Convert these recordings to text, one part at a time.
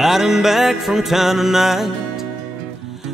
riding back from town tonight.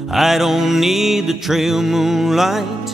I don't need the trail moonlight.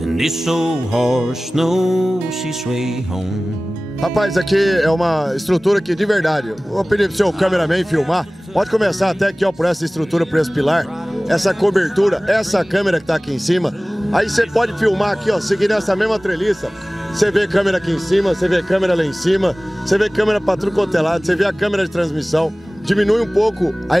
And this old horse knows his way home. Rapaz, aqui é uma estrutura que de verdade. Vou pedir pro seu cameraman filmar. Pode começar até aqui, ó, por essa estrutura, por esse pilar. Essa cobertura, essa câmera que tá aqui em cima. Aí você pode filmar aqui, ó, seguindo essa mesma treliça. Você vê câmera aqui em cima, você vê câmera lá em cima, você vê câmera para tudo é você vê a câmera de transmissão. Diminui um pouco a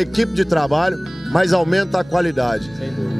equipe de trabalho, mas aumenta a qualidade.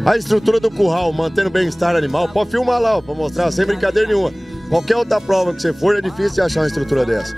A estrutura do curral, mantendo o bem-estar animal, pode filmar lá, ó, pra mostrar, sem brincadeira nenhuma. Qualquer outra prova que você for, é difícil de achar uma estrutura dessa.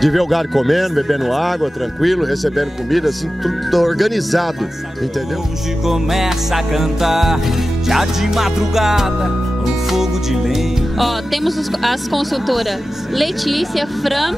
De ver o gado comendo, bebendo água, tranquilo, recebendo comida, assim, tudo organizado, entendeu? Hoje começa a cantar, já de madrugada, um fogo de lenha. Ó, temos os- as consultoras Letícia, Fran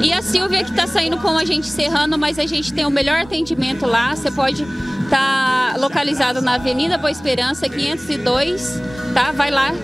e a Silvia que tá saindo com a gente Serrano, mas a gente tem o melhor atendimento lá. Você pode estar localizado na Avenida Boa Esperança, 502, tá? Vai lá,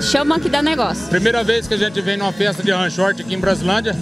chama que dá negócio. Primeira vez que a gente vem numa festa de ranchorte aqui em Brasilândia.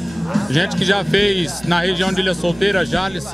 Gente que já fez na região de Ilha Solteira, Jales,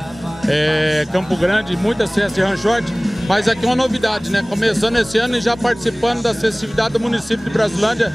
é, Campo Grande, muitas festas de ranchorte. Mas aqui é uma novidade, né? Começando esse ano e já participando das festividades do município de Brasilândia.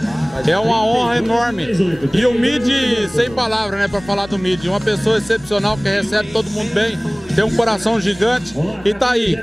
É uma honra enorme. E o MID, sem palavras, né, para falar do MID. Uma pessoa excepcional que recebe todo mundo bem, tem um coração gigante e tá aí.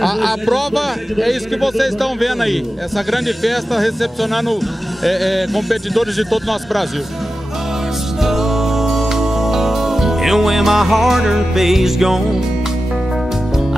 A, a prova é isso que vocês estão vendo aí. Essa grande festa recepcionando é, é, competidores de todo o nosso Brasil. And when my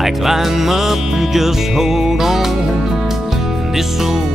I climb up and just hold on. And this old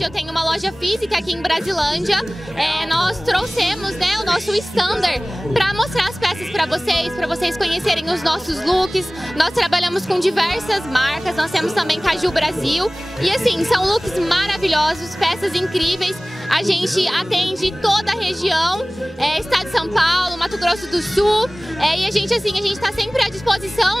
tenho uma loja física aqui em Brasilândia. É, nós trouxemos né, o nosso standard para mostrar as peças para vocês, para vocês conhecerem os nossos looks. Nós trabalhamos com diversas marcas, nós temos também Caju Brasil. E assim, são looks maravilhosos, peças incríveis. A gente atende toda a região, é, estado de São Paulo, Mato Grosso do Sul. É, e a gente, assim, a gente está sempre à disposição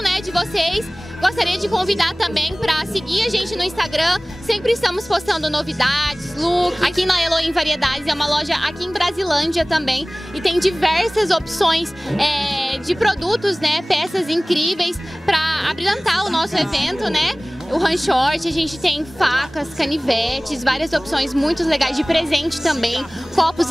né, de vocês. Gostaria de convidar também para seguir a gente no Instagram. Sempre estamos postando novidades, looks. Aqui na Elohim Variedades é uma loja aqui em Brasilândia também e tem diversas opções é, de produtos, né? Peças incríveis para abrilhantar o nosso evento, né? O ranchort, a gente tem facas, canivetes, várias opções muito legais de presente também, copos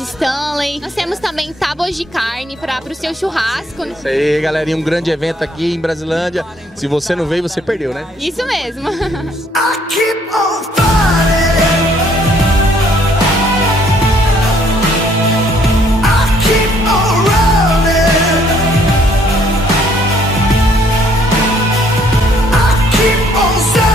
Stanley. Nós temos também tábuas de carne para o seu churrasco. Isso aí, galerinha, um grande evento aqui em Brasilândia. Se você não veio, você perdeu, né? Isso mesmo. I keep on.